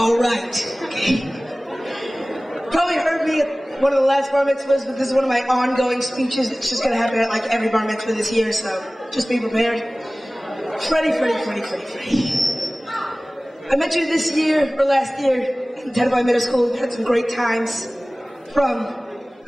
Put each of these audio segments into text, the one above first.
All right. Okay. Probably heard me at one of the last bar mitzvahs, but this is one of my ongoing speeches. It's just gonna happen at like every bar mitzvah this year, so just be prepared. Freddie, Freddie, Freddie, Freddie, Freddie. I met you this year or last year in Tenafly Middle School. We've had some great times. From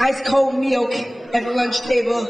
ice cold milk at the lunch table,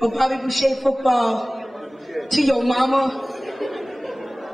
or Bobby Boucher football, to your mama,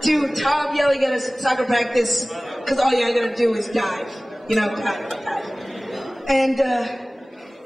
to Tom yelling at us at soccer practice because all you're gonna do is dive. You know, dive, dive. And uh,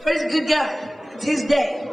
Freddie's a good guy. It's his day.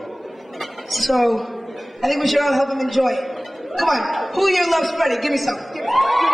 So I think we should all help him enjoy it. Come on, who here loves Freddie? Give me some. Give me, give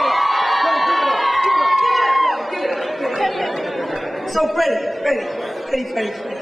give me, give give me, give give me. So Freddie, Freddie, Freddie, Freddie, Freddie.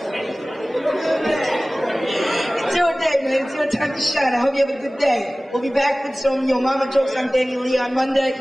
It's your day, man. It's your time to shine. I hope you have a good day. We'll be back with some Yo Mama jokes on Danny Lee on Monday.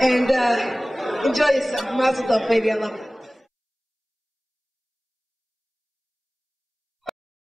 And uh, enjoy yourself. Mazel tov, baby. I love you.